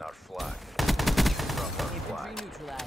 our flag. Drop our Infantry flag. neutralized.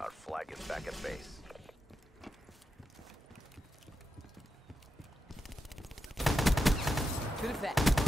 Our flag is back at base. Good effect.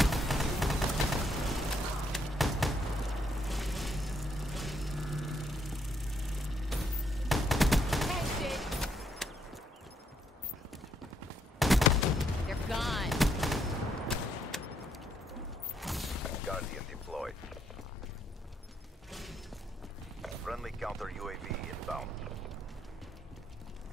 Friendly counter UAV inbound.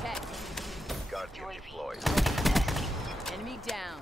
Check. Guardian deployed. Enemy down.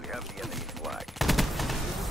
We have the enemy flag.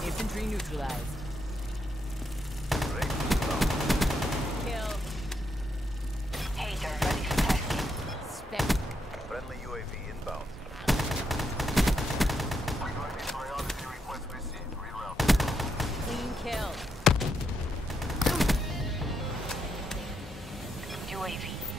Infantry neutralized.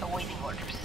Awaiting orders.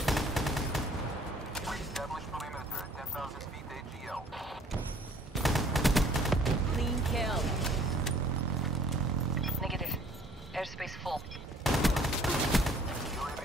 Established perimeter at 10,000 feet AGL. Clean kill. Negative. Airspace full.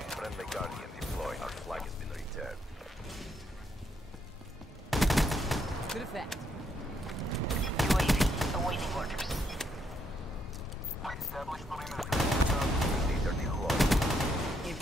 Friendly Guardian deployed. Our flag has been returned. Good effect. UAV awaiting orders. Established perimeter at 10,000 These are deployed.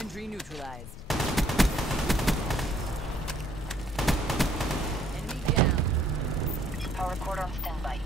Infantry neutralized. Enemy down. Power Core on standby.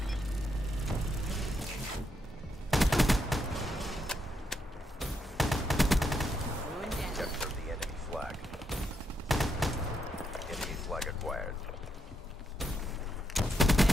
Ruin down. Capture the enemy flag. Enemy flag acquired.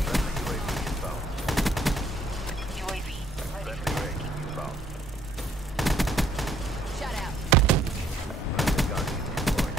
Friendly UAV inbound. UAV ready for Friendly tasking. raid inbound. Shut out. Friendly Guardian deployed.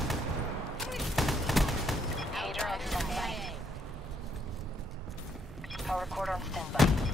Core on standby.